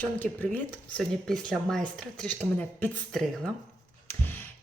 Дівчонки, привіт! Сьогодні після майстра трішки мене підстригла.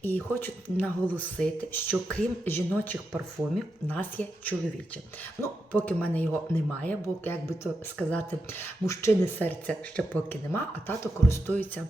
І хочу наголосити, що крім жіночих парфумів, у нас є чоловічі. Ну, поки в мене його немає, бо, як би то сказати, мужчини серця ще поки нема, а тато користується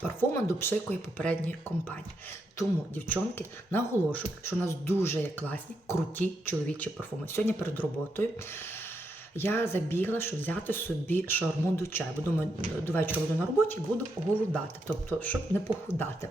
парфумом до пшикої попередньої компанії. Тому, дівчонки, наголошую, що у нас дуже є класні, круті чоловічі парфуми. Сьогодні перед роботою я забігла, щоб взяти собі шаурму до чаю. Бо думаю, до вечора буду на роботі, буду голодати, тобто, щоб не похудати.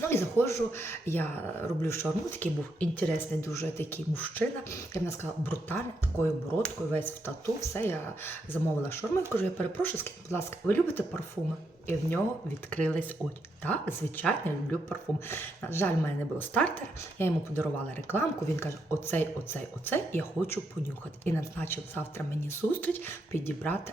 Ну і заходжу, я роблю шаурму, такий був інтересний, дуже такий мужчина. Я не сказала, брутальний, такою бородкою, весь в тату, все, я замовила шаурму. Я кажу, я перепрошую, скажіть, будь ласка, ви любите парфуми? І в нього відкрились очі. Так, звичайно, я люблю парфум. На жаль, в мене не було стартера. Я йому подарувала рекламку. Він каже: оцей, оцей, оцей, я хочу понюхати. І назначив завтра мені зустріч підібрати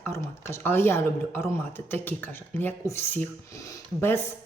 аромат. Каже, але я люблю аромати такі, каже, як у всіх, без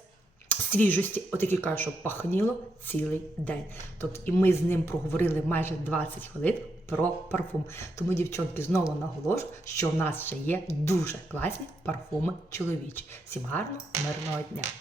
свіжості, отакі каже, що пахніло цілий день. Тобто, і ми з ним проговорили майже 20 хвилин про парфум. Тому, дівчонки, знову наголошу, що в нас ще є дуже класні парфуми чоловічі. Всім гарного, мирного дня!